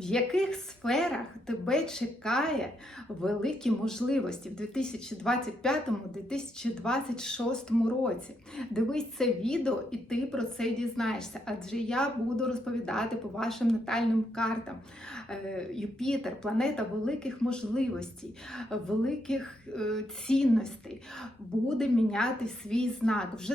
В яких сферах тебе чекає великі можливості в 2025-2026 році? Дивись це відео, і ти про це дізнаєшся. Адже я буду розповідати по вашим натальним картам. Е, Юпітер, планета великих можливостей, великих е, цінностей, буде міняти свій знак вже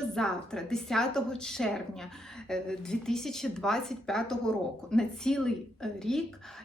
завтра, 10 червня. е, 2025 року на цілий е,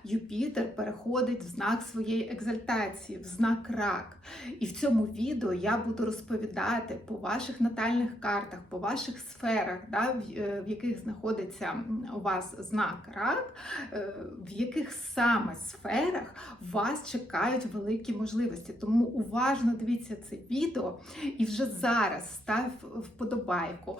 Юпітер переходить в знак своєї екзальтації, в знак рак. І в цьому відео я буду розповідати по ваших натальних картах, по ваших сферах, да, в, е, яких знаходиться у вас знак рак, е, в яких саме сферах вас чекають великі можливості. Тому уважно дивіться це відео і вже зараз став вподобайку,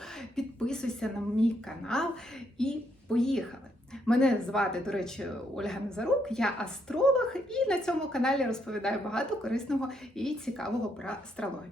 підписуйся на мій канал і поїхали! Мене звати, до речі, Ольга Назарук, я астролог, і на цьому каналі розповідаю багато корисного і цікавого про астрологію.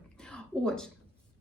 Отже,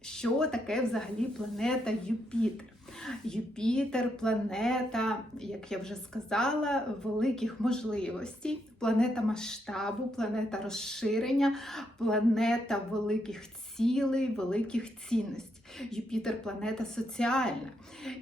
що таке взагалі планета Юпітер? Юпітер, планета, як я вже сказала, великих можливостей, планета масштабу, планета розширення, планета великих цілей, великих цінностей. Юпітер планета соціальна.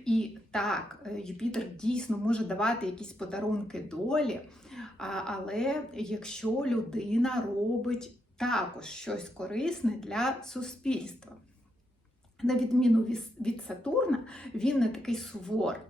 І так, е, Юпітер дійсно може давати якісь подарунки долі, але якщо людина робить також щось корисне для суспільства. На відміну від Сатурна, він не такий суворий.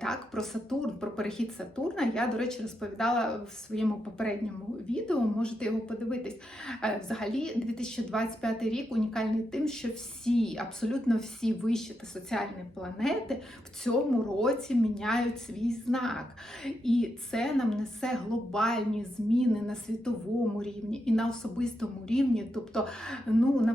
Так, про Сатурн, про перехід Сатурна я, до речі, розповідала в своєму попередньому відео, можете його подивитись. Е, Взагалі, 2025 рік унікальний тим, що всі, абсолютно всі вищі та соціальні планети в цьому році міняють свій знак. І це нам несе глобальні зміни на світовому рівні і на особистому рівні. Тобто, ну на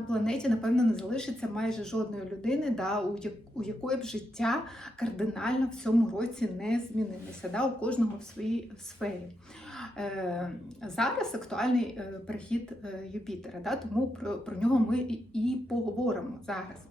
планеті, напевно, не залишиться майже жодної людини, да, у, як, у якої б життя кардинально в цьому році не змінилося. Да, у кожного в своїй сфері. Е, зараз актуальний е, перехід е, Юпітера, да, тому про, про нього ми і поговоримо зараз.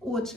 Отже,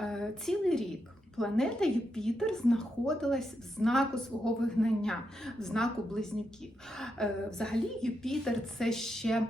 е, цілий рік. Планета Юпітер знаходилась в знаку свого вигнання, в знаку близнюків. Е, Взагалі, Юпітер це ще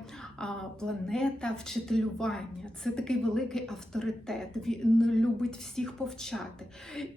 планета вчителювання, це такий великий авторитет. Він любить всіх повчати.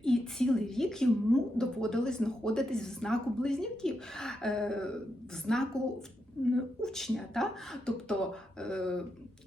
І цілий рік йому доводилось знаходитись в знаку близнюків, е, в знаку учня. Да? Тобто е,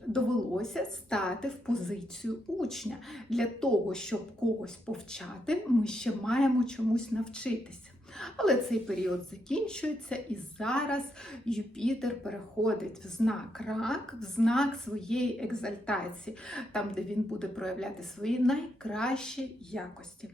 довелося стати в позицію учня. Для того, щоб когось повчати, ми ще маємо чомусь навчитися. Але цей період закінчується, і зараз Юпітер переходить в знак рак, в знак своєї екзальтації, там, де він буде проявляти свої найкращі якості.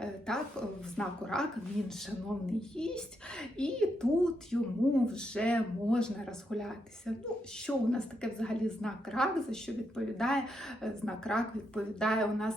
Е, Так, в знаку рак він шановний гість, і тут йому вже можна розгулятися. Ну, що у нас таке взагалі знак рак, за що відповідає? Е, Знак рак відповідає у нас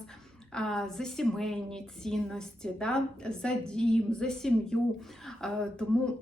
за сімейні цінності, да? за дім, за сім'ю. Е, Тому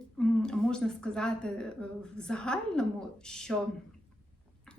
можна сказати е, в загальному, що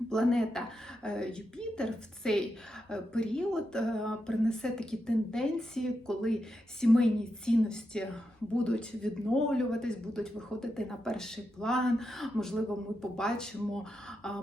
планета е, Юпітер в цей е, період е, принесе такі тенденції, коли сімейні цінності будуть відновлюватись, будуть виходити на перший план. Можливо, ми побачимо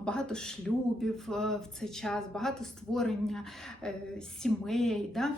багато шлюбів в цей час, багато створення сімей. Да?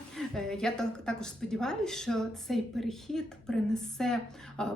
Я так, також сподіваюся, що цей перехід принесе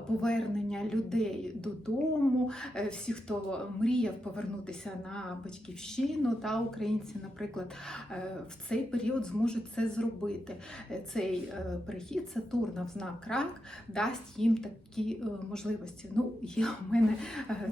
повернення людей додому, всі, хто мріяв повернутися на батьківщину, та українці, наприклад, е, в цей період зможуть це зробити. Е, Цей е, перехід Сатурна в знак рак дасть їм такі можливості. Ну, є у мене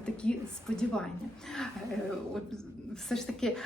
такі сподівання. От все ж таки,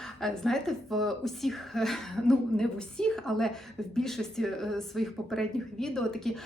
знаєте, в усіх, ну не в усіх, але в більшості своїх попередніх відео такі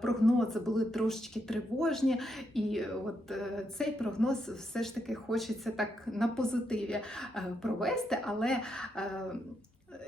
прогнози були трошечки тривожні, і от цей прогноз все ж таки хочеться так на позитиві е, провести, але е,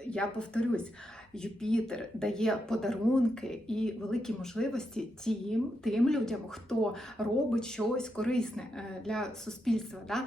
я повторюсь. Юпітер дає подарунки і великі можливості тим, тим людям, хто робить щось корисне е, для суспільства. Да?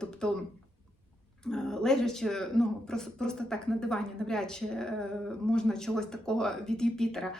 Тобто Лежачи, ну просто просто так на дивані, навряд чи можна чогось такого від Юпітера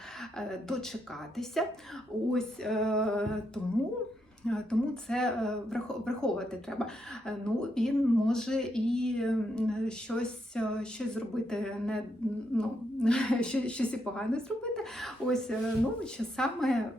дочекатися. Ось тому. Е, Тому це е, враховувати треба. Е, Ну, він може і щось, щось зробити, не ну, щось, і погане зробити. Ось, ну, що саме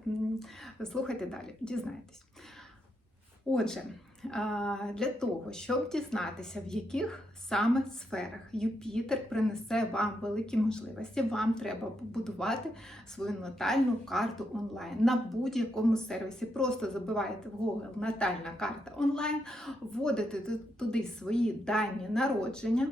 слухайте далі, дізнайтесь. Отже, для того, щоб дізнатися, в яких саме сферах Юпітер принесе вам великі можливості, вам треба побудувати свою натальну карту онлайн на будь-якому сервісі. Просто забиваєте в Google натальна карта онлайн, вводите туди свої дані народження,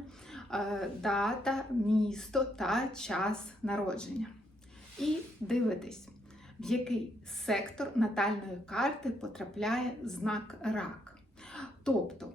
е, дата, місто та час народження. І дивитесь, в який сектор натальної карти потрапляє знак рак. Тобто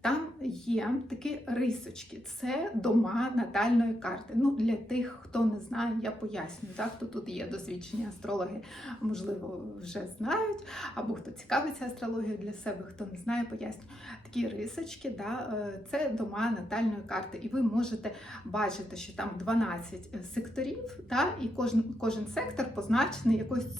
там є такі рисочки, це дома натальної карти. Ну, для тих, хто не знає, я пояснюю, так, хто тут є досвідчені астрологи, можливо, вже знають, або хто цікавиться астрологією для себе, хто не знає, пояснюю. Такі рисочки, да, е, це дома натальної карти, і ви можете бачити, що там 12 секторів, да, і кожен, кожен сектор позначений якоюсь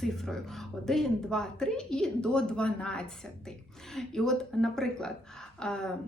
цифрою 1, 2, 3 і до 12. І от, наприклад, е,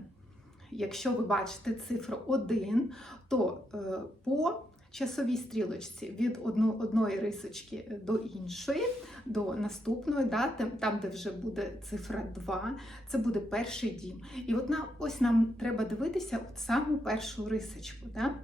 якщо ви бачите цифру 1, то е, по часовій стрілочці від одної рисочки до іншої, до наступної, да, там, де вже буде цифра 2, це буде перший дім. І от нам, ось нам треба дивитися от саму першу рисочку. Да?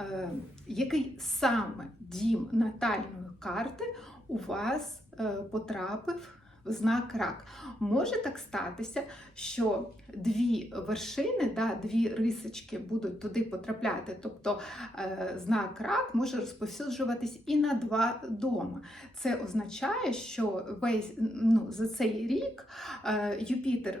Е, який саме дім натальної карти у вас потрапив знак рак. Може так статися, що дві вершини, да, дві рисочки будуть туди потрапляти. Тобто е, знак рак може розповсюджуватись і на два дома. Це означає, що весь ну, за цей рік е, Юпітер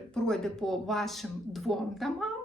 пройде по вашим двом домам.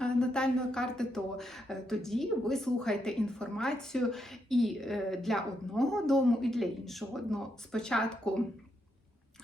е, Натальної карти, то е, тоді ви слухаєте інформацію і е, для одного дому, і для іншого. Спочатку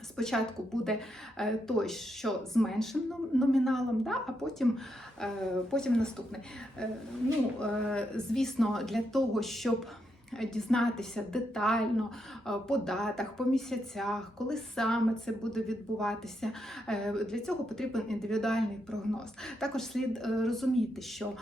Спочатку буде е, той, що з меншим номіналом, да, а потім, е, потім наступний. Е, Ну, звісно, для того, щоб дізнатися детально по датах, по місяцях, коли саме це буде відбуватися, для цього потрібен індивідуальний прогноз. Також слід розуміти, що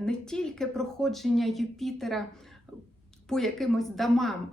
не тільки проходження Юпітера по якимось домам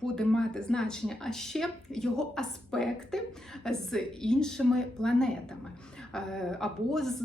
буде мати значення, а ще його аспекти з іншими планетами. е, Або з,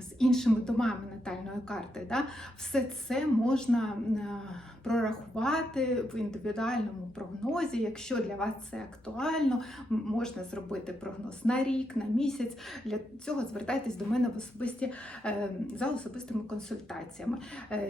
з іншими домами натальної карти. Да? Все це можна е, прорахувати в індивідуальному прогнозі. Якщо для вас це актуально, можна зробити прогноз на рік, на місяць. Для цього звертайтесь до мене в особисті е, за особистими консультаціями.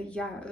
Я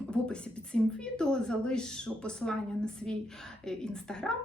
в описі під цим відео залишу посилання на свій е, інстаграм.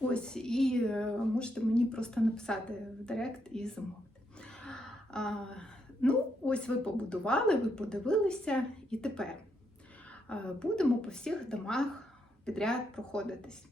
Ось, і е, можете мені просто написати в директ і замовити. А, ну, ось ви побудували, ви подивилися, і тепер е, будемо по всіх домах підряд проходитись.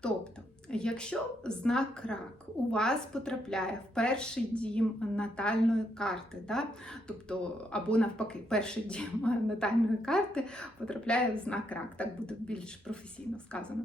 Тобто, якщо знак рак у вас потрапляє в перший дім натальної карти, да? тобто, або навпаки, перший дім натальної карти потрапляє в знак рак, так буде більш професійно сказано,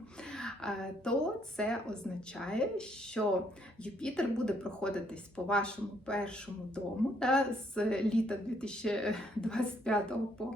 е, то це означає, що Юпітер буде проходитись по вашому першому дому да, з літа 2025 по,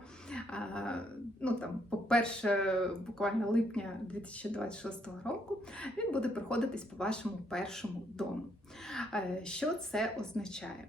е, ну, там, по перше, буквально липня 2026 року. Він буде проходитись по вашому першому дому. Е, Що це означає?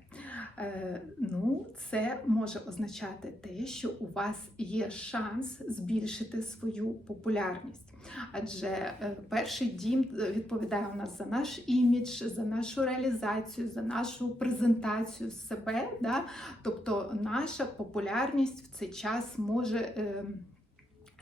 Е, Ну, це може означати те, що у вас є шанс збільшити свою популярність. Адже е, перший дім відповідає у нас за наш імідж, за нашу реалізацію, за нашу презентацію себе. Да? Тобто наша популярність в цей час може.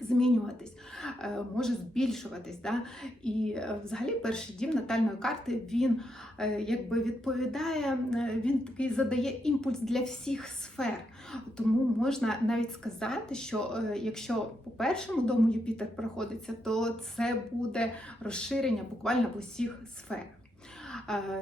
Змінюватись, е, може збільшуватись, да? і е, взагалі перший дім натальної карти він е, якби відповідає, він такий задає імпульс для всіх сфер. Тому можна навіть сказати, що якщо по першому дому Юпітер проходиться, то це буде розширення буквально в усіх сферах.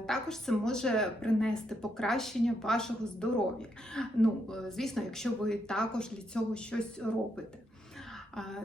Також це може принести покращення вашого здоров'я. Ну, звісно, якщо ви також для цього щось робите.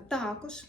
Також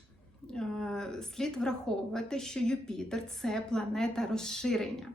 слід враховувати, що Юпітер це планета розширення,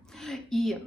і е,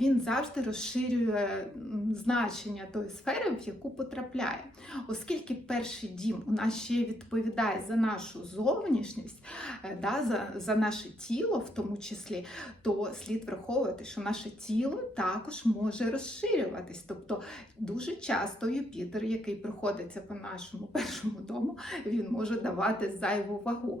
він завжди розширює значення тої сфери, в яку потрапляє. Оскільки перший дім у нас ще відповідає за нашу зовнішність, е, да, за, за наше тіло, в тому числі, то слід враховувати, що наше тіло також може розширюватись. Тобто дуже часто Юпітер, який проходиться по нашому першому дому, він може давати зайву вагу,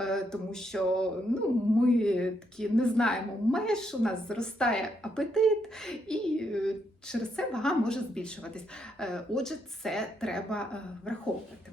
е, тому що ну, ми такі не знаємо меж, у нас зростає апетит, і е, через це вага може збільшуватись. Е, Отже, це треба враховувати.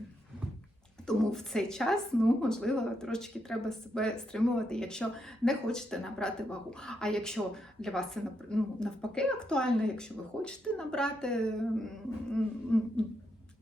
Тому в цей час, ну можливо, трошечки треба себе стримувати, якщо не хочете набрати вагу. А якщо для вас це ну, навпаки актуально, якщо ви хочете набрати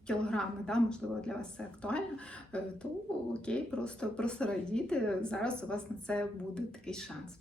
кілограми, да, можливо, для вас це актуально, е, то окей, просто, просто радійте. Зараз у вас на це буде такий шанс.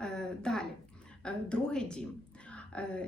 Е, Далі, Е, другий дім.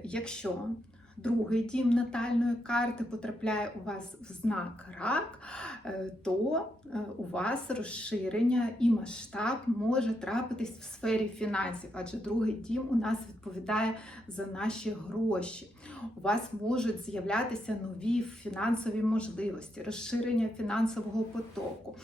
Якщо другий дім натальної карти потрапляє у вас в знак рак, е, то е, у вас розширення і масштаб може трапитись в сфері фінансів, адже другий дім у нас відповідає за наші гроші. У вас можуть з'являтися нові фінансові можливості, розширення фінансового потоку,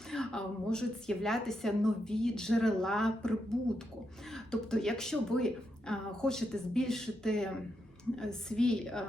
можуть з'являтися нові джерела прибутку. Тобто, якщо ви хочете збільшити е, свій е,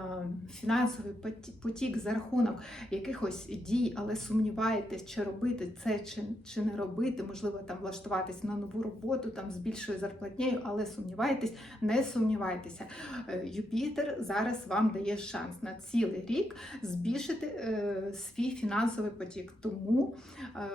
фінансовий потік за рахунок якихось дій, але сумніваєтесь, чи робити це, чи, чи не робити, можливо, там влаштуватись на нову роботу, там з більшою зарплатнею, але сумніваєтесь, не сумнівайтеся. Е, Юпітер зараз вам дає шанс на цілий рік збільшити е, свій фінансовий потік. Тому е,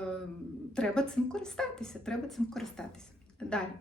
треба цим користатися. Треба цим користатися. Далі.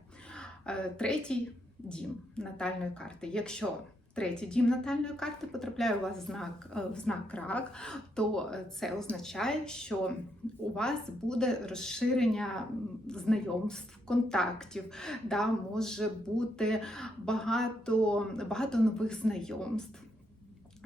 Е, Третій дім натальної карти. Якщо третій дім натальної карти потрапляє у вас знак, е, в знак рак, то е, це означає, що у вас буде розширення знайомств, контактів, да, може бути багато, багато нових знайомств.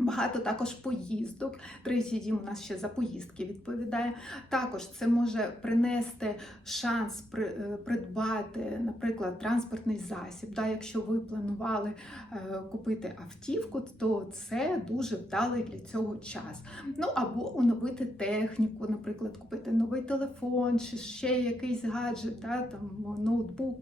Багато також поїздок. Третій дім у нас ще за поїздки відповідає. Також це може принести шанс е, придбати, наприклад, транспортний засіб. Да, якщо ви планували е, купити автівку, то це дуже вдалий для цього час. Ну або оновити техніку, наприклад, купити новий телефон чи ще якийсь гаджет, да, там ноутбук,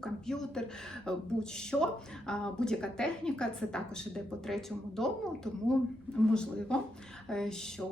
комп'ютер, е, будь-що. Будь-яка техніка це також іде по третьому дому, тому можливо, е, що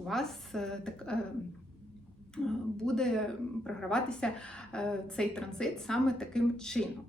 у вас е, так. е, Буде програватися цей транзит саме таким чином.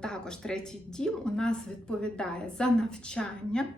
Також третій дім у нас відповідає за навчання.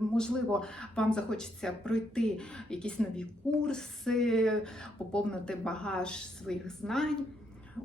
Можливо, вам захочеться пройти якісь нові курси, поповнити багаж своїх знань.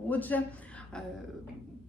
Отже,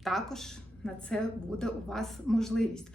також на це буде у вас можливість.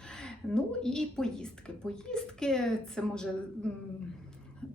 Ну і поїздки. Поїздки це може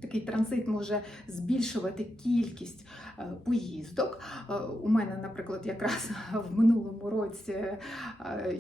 такий транзит може збільшувати кількість е, поїздок. Е, У мене, наприклад, якраз в минулому році е,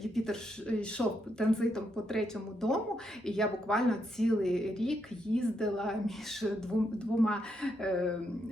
Юпітер йшов транзитом по третьому дому, і я буквально цілий рік їздила між двома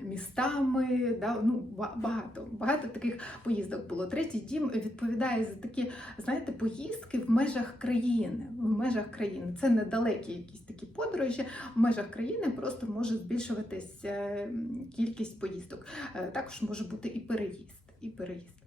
містами. Ну, багато, багато таких поїздок було. Третій дім відповідає за такі, знаєте, поїздки в межах країни. В межах країни. Це недалекі якісь такі подорожі. В межах країни просто може збільшуватись е, кількість поїздок. Е, Також може бути і переїзд. І переїзд.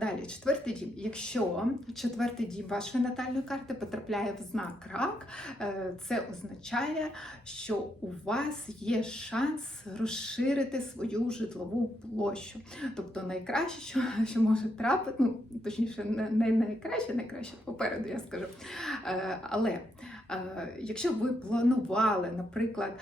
Далі, четвертий дім. Якщо четвертий дім вашої натальної карти потрапляє в знак рак, е, це означає, що у вас є шанс розширити свою житлову площу. Тобто найкраще, що, що може трапити, ну точніше, не, найкраще, найкраще попереду, я скажу. Е, Але е, якщо ви планували, наприклад,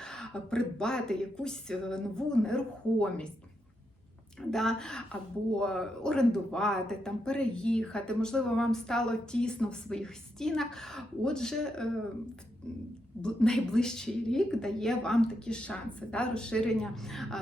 придбати якусь нову нерухомість. Да, або орендувати, там переїхати, можливо, вам стало тісно в своїх стінах. Отже, е, бл- найближчий рік дає вам такі шанси, да, розширення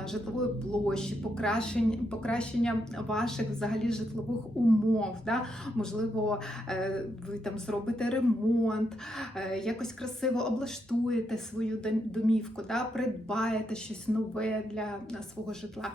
житлової площі, покращення, покращення ваших взагалі житлових умов. Да? Можливо, е, ви там зробите ремонт, е, якось красиво облаштуєте свою домівку, да? придбаєте щось нове для е, свого житла.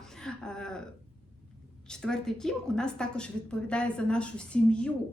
Четвертий дім у нас також відповідає за нашу сім'ю,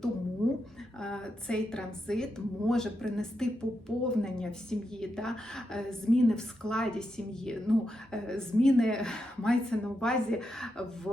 тому е, цей транзит може принести поповнення в сім'ї, да? е, зміни в складі сім'ї. Ну, е, зміни мається на увазі в,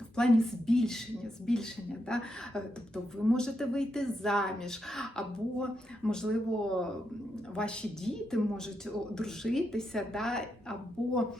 в плані збільшення. збільшення да? Тобто ви можете вийти заміж, або, можливо, ваші діти можуть одружитися, да? або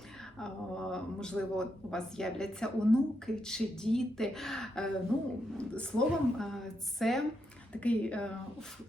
Можливо, у вас з'являться онуки чи діти. Е, Ну, словом, е, це такий, е,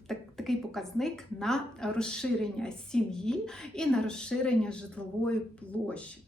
так- такий показник на розширення сім'ї і на розширення житлової площі.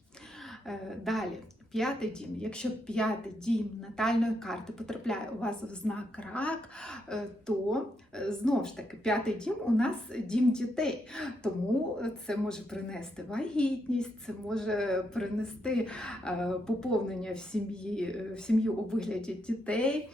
Далі. П'ятий дім. Якщо п'ятий дім натальної карти потрапляє у вас в знак рак, е, то е, знову ж таки п'ятий дім у нас дім дітей. Тому це може принести вагітність, це може принести е, поповнення в сім'ї в сім'ю у вигляді дітей.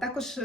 Також,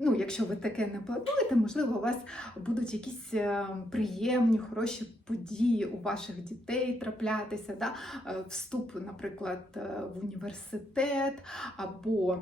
ну, якщо ви таке не плануєте, можливо, у вас будуть якісь приємні, хороші події у ваших дітей траплятися. Да? Вступ, наприклад, е, в університет або е,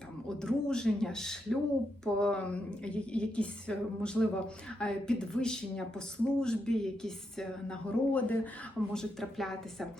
там, одруження, шлюб, е, якісь, можливо, підвищення по службі, якісь нагороди можуть траплятися.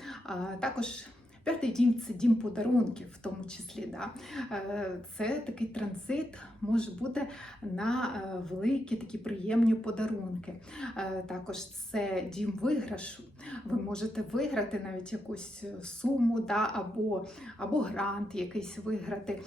Також п'ятий дім це дім подарунків, в тому числі. Да? Е, Це такий транзит може бути на е, великі такі приємні подарунки. Е, Також це дім виграшу. Ви можете виграти навіть якусь суму, да? або, або грант якийсь виграти,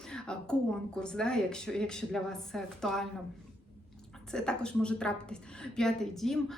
конкурс, да? якщо, якщо для вас це актуально. Це також може трапитись. П'ятий дім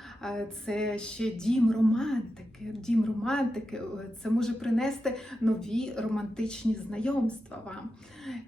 це ще дім романтики. Дім романтики е, це може принести нові романтичні знайомства вам.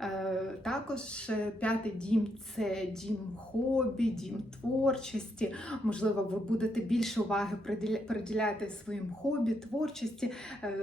Е, Також е, п'ятий дім це дім хобі, дім творчості. Можливо, ви будете більше уваги приділяти своїм хобі, творчості,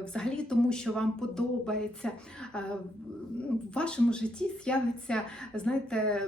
взагалі тому, що вам подобається. В- вашому житті з'явиться знаєте,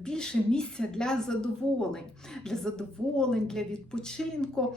більше місця для задоволень, для задоволень, для відпочинку,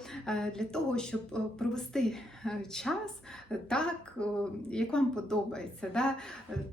для того, щоб провести е, час е, так, е, як вам подобається, да?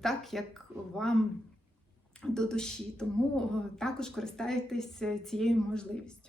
так, як вам до душі. Тому також користайтесь цією можливістю.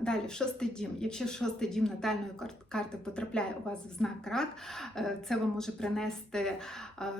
Далі, шостий дім. Якщо шостий дім натальної карти потрапляє у вас в знак рак, е, це вам може принести е,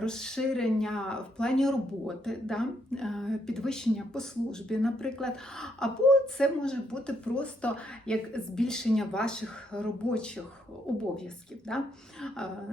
розширення в плані роботи, да? е, підвищення по службі, наприклад, або це може бути просто як збільшення ваших робочих обов'язків. Да?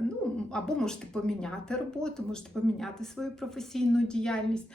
Ну, або можете поміняти роботу, можете поміняти свою професійну діяльність.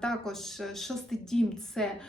Також шостий дім це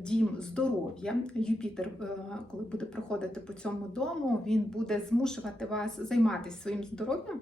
дім здоров'я. Юпітер, е, коли буде проходити по цьому дому, він буде змушувати вас займатися своїм здоров'ям.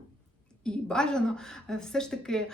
І бажано е, все ж таки е,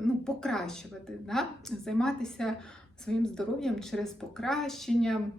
ну, покращувати, да? займатися своїм здоров'ям через покращення,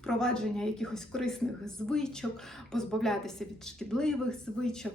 впровадження якихось корисних звичок, позбавлятися від шкідливих звичок.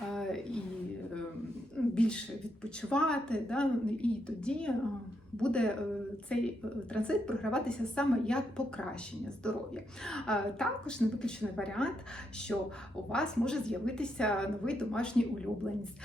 Е, І е, більше відпочивати, да? і тоді е, буде е, цей транзит програватися саме як покращення здоров'я. Також не виключений варіант, що у вас може з'явитися новий домашній улюбленець,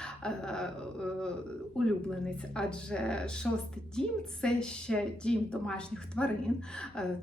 улюбленець, адже шостий дім це ще дім домашніх тварин,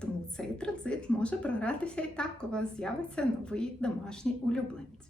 тому цей транзит може програтися і так, у вас з'явиться новий домашній улюбленець.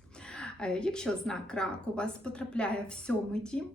Е, Якщо знак рак у вас потрапляє в сьомий дім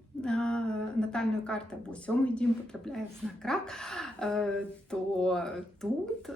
натальної карти, або сьомий дім потрапляє в знак рак, е, то тут, е,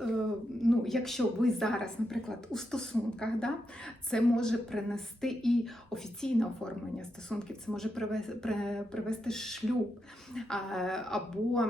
ну, якщо ви зараз, наприклад, у стосунках, да, це може принести і офіційне оформлення стосунків, це може привести, шлюб. Або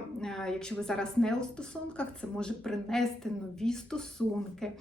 якщо ви зараз не у стосунках, це може принести нові стосунки.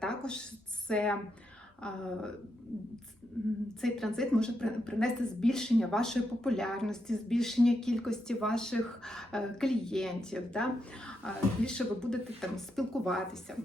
Також це. Цей транзит може принести збільшення вашої популярності, збільшення кількості ваших е, клієнтів. Да? Більше ви будете там спілкуватися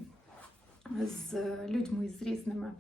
з людьми з різними.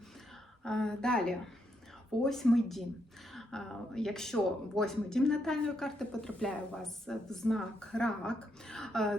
Далі, восьмий дім. Якщо восьмий дім натальної карти потрапляє у вас в знак рак,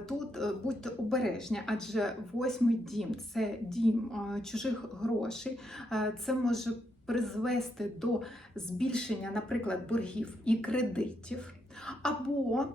тут е, будьте обережні, адже восьмий дім це дім е, чужих грошей. Е, Це може призвести до збільшення, наприклад, боргів і кредитів, або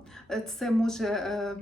це може.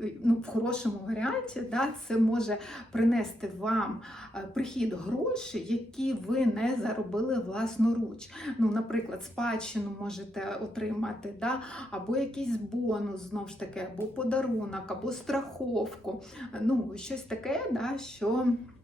Е, Ну, в хорошому варіанті да, це може принести вам е, прихід грошей, які ви не заробили власноруч. Ну, наприклад, спадщину можете отримати, да, або якийсь бонус, знову ж таки, або подарунок, або страховку. Ну, щось таке, да, що е,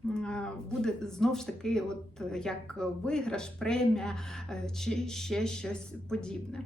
буде знову ж таки, от е, як виграш, премія е, чи ще щось подібне.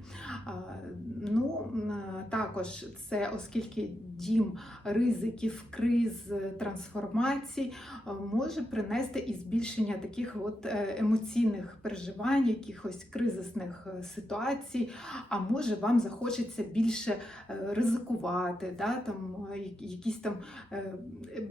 Ну, е, також це, оскільки дім ризиків, криз, е, трансформацій е, може принести і збільшення таких от е, емоційних переживань, якихось кризисних е, ситуацій, а може вам захочеться більше е, ризикувати, да, там, е, якісь там е,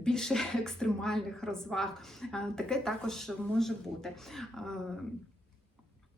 більше екстремальних розваг. Е, Таке також може бути. Е,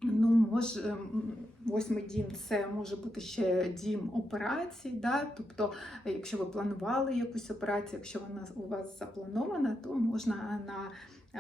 Ну, може, восьмий дім це може бути ще дім операцій. Да? Тобто, якщо ви планували якусь операцію, якщо вона у вас запланована, то можна на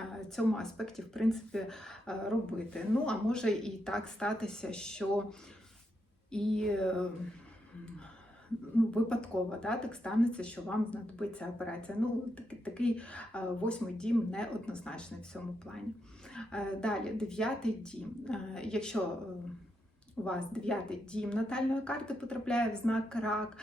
е, цьому аспекті в принципі робити. Ну, а може і так статися, що і ну, випадково да, так станеться, що вам знадобиться операція. Ну, такий, такий е, восьмий дім неоднозначний в цьому плані. Е, Далі, дев'ятий дім. Е, Якщо у вас дев'ятий дім натальної карти потрапляє в знак рак,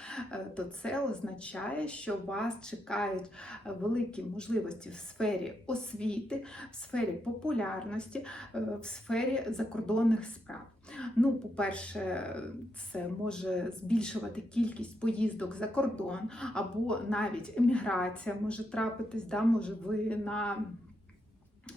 то це означає, що вас чекають великі можливості в сфері освіти, в сфері популярності, в сфері закордонних справ. Ну, по-перше, це може збільшувати кількість поїздок за кордон, або навіть еміграція може трапитись, да, може ви на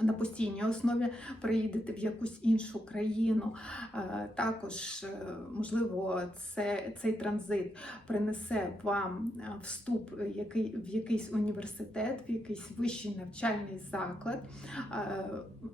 на постійній основі приїдете в якусь іншу країну. Е, Також, е, можливо, це, цей транзит принесе вам е, вступ в який, в якийсь університет, в якийсь вищий навчальний заклад,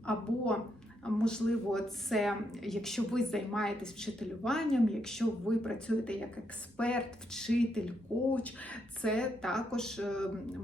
або Можливо, це якщо ви займаєтесь вчителюванням, якщо ви працюєте як експерт, вчитель, коуч, це також е,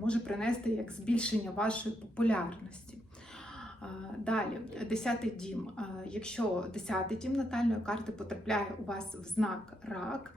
може принести як збільшення вашої популярності. Далі, десятий дім. Якщо десятий дім натальної карти потрапляє у вас в знак рак,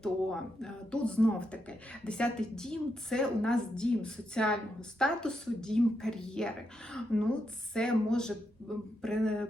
то тут знов таки десятий дім це у нас дім соціального статусу, дім кар'єри. Ну, це може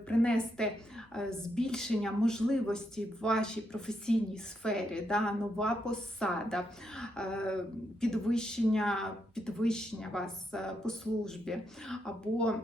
принести е, збільшення можливості в вашій професійній сфері, да, нова посада, е, підвищення, підвищення вас е, по службі, або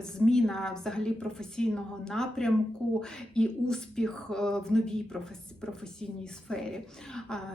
зміна взагалі професійного напрямку і успіх е, в новій професійній сфері.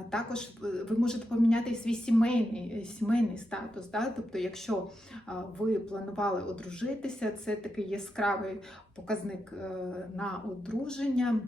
Також е, ви можете поміняти свій сімейний, сімейний статус. Да? Тобто, якщо ви планували одружитися, це такий яскравий показник е, на одруження.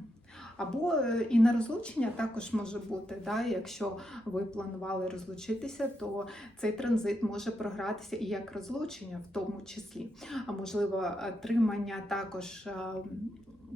Або е, і на розлучення також може бути. Да? Якщо ви планували розлучитися, то цей транзит може програтися і як розлучення, в тому числі. А можливо, отримання також е,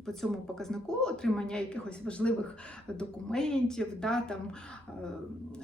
по цьому показнику, отримання якихось важливих документів, да, там, е,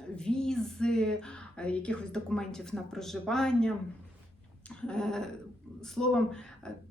візи, якихось документів на проживання. Словом,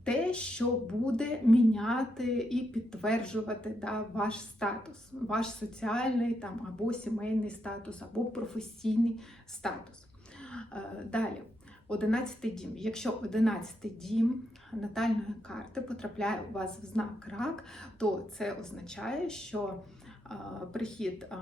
те, що буде міняти і підтверджувати да, ваш статус, ваш соціальний там, або сімейний статус, або професійний статус. Е, Далі, 11 дім. Якщо 11 дім натальної карти потрапляє у вас в знак рак, то це означає, що е, прихід е,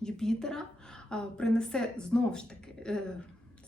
Юпітера принесе знову ж таки.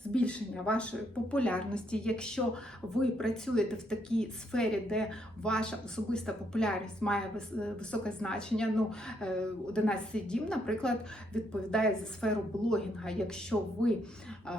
Е, Збільшення вашої популярності, якщо ви працюєте в такій сфері, де ваша особиста популярність має е, високе значення. Ну, е, 11 дім, наприклад, відповідає за сферу блогінга. Якщо ви е,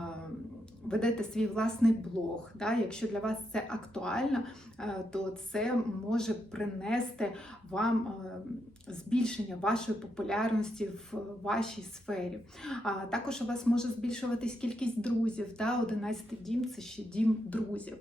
ведете свій власний блог. Да? Якщо для вас це актуально, е, то це може принести вам е, збільшення вашої популярності в вашій сфері. А також у вас може збільшуватись кількість друзів. Да? 11 дім це ще дім друзів.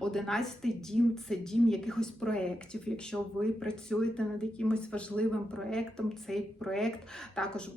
Одинадцятий дім це дім якихось проєктів. Якщо ви працюєте над якимось важливим проєктом, цей проєкт також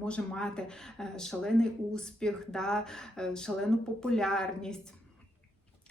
може мати е, шалений успіх, да, е, шалену популярність.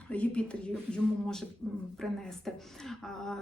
Юпітер йому може принести. А,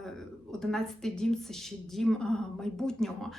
Одинадцятий дім це ще дім майбутнього.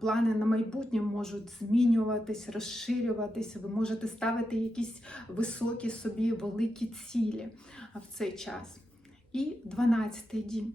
Плани на майбутнє можуть змінюватись, розширюватись. Ви можете ставити якісь високі собі великі цілі в цей час. І 12-й дім.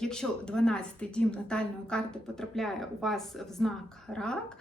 Якщо 12-й дім натальної карти потрапляє у вас в знак рак,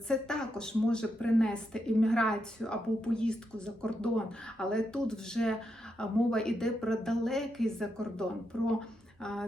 це також може принести імміграцію або поїздку за кордон, але тут вже мова йде про далекий закордон, про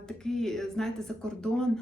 такий, знаєте, закордон.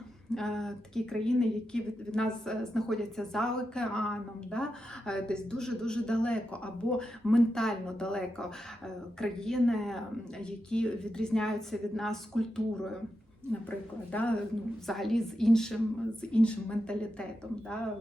Такі країни, які від, від нас е, знаходяться за океаном, да? е, десь дуже-дуже далеко, або ментально далеко е, країни, які відрізняються від нас культурою, наприклад, да? ну, взагалі з іншим, з іншим менталітетом. Да?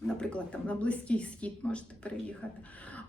Наприклад, там на Близький Схід можете переїхати,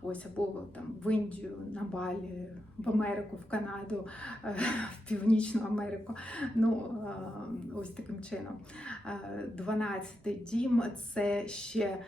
ось або там в Індію, на Балі, в Америку, в Канаду, е, в Північну Америку. Ну е, ось таким чином. Е, 12-й дім це ще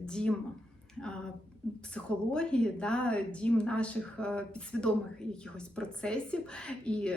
дім. Психології, да, дім наших підсвідомих якихось процесів, і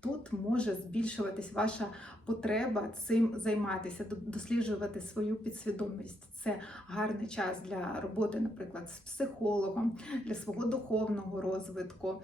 тут може збільшуватись ваша потреба цим займатися, досліджувати свою підсвідомість. Це гарний час для роботи, наприклад, з психологом, для свого духовного розвитку,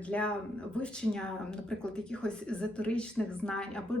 для вивчення, наприклад, якихось езотеричних знань або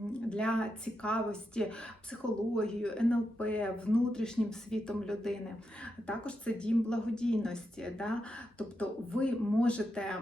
для цікавості психологією, НЛП, внутрішнім світом людини. Також це дім благодійності. Да? Тобто ви можете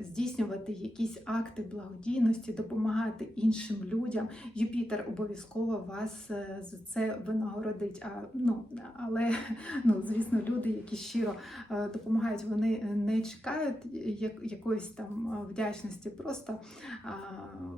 здійснювати якісь акти благодійності, допомагати іншим людям. Юпітер обов'язково вас е, за це винагородить. А, ну, але, ну, звісно, люди, які щиро е, допомагають, вони не чекають як- якоїсь там е, вдячності. Просто,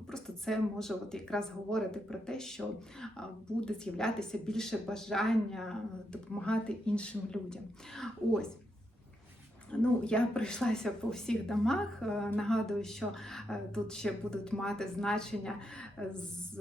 просто це може от якраз говорити про те, що буде з'являтися більше бажання допомагати іншим людям. Ось. Ну, я пройшлася по всіх домах. Е, Нагадую, що е, тут ще будуть мати значення з.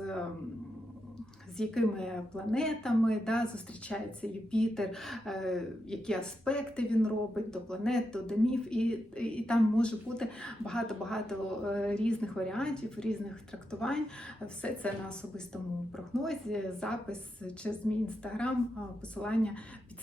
З якими планетами да, зустрічається Юпітер, е, які аспекти він робить до планет, до домів, і, і там може бути багато-багато різних варіантів, різних трактувань. Все це на особистому прогнозі, запис через мій інстаграм, посилання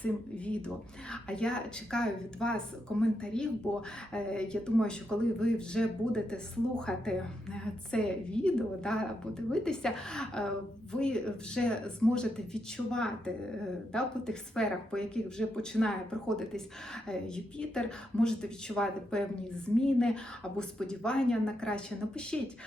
цим відео. А я чекаю від вас коментарів, бо е, я думаю, що коли ви вже будете слухати е, це відео да, або дивитися, е, ви вже зможете відчувати да, по тих сферах, по яких вже починає проходитись е, Юпітер, можете відчувати певні зміни або сподівання на краще. Напишіть,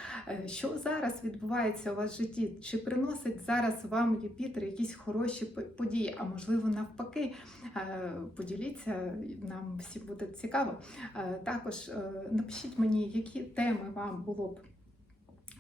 що зараз відбувається у вас в житті, чи приносить зараз вам Юпітер якісь хороші події, а можливо навпаки. Е, Поділіться, нам всім буде цікаво. Е, Також е, напишіть мені, які теми вам було б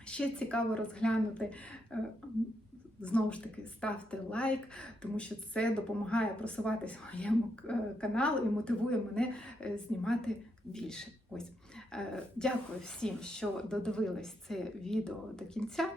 ще цікаво розглянути. Знову ж таки, ставте лайк, тому що це допомагає просуватись моєму каналу і мотивує мене знімати більше. Ось. Дякую всім, що додивились це відео до кінця.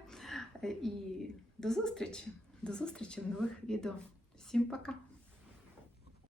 І до зустрічі! До зустрічі в нових відео. Всім пока!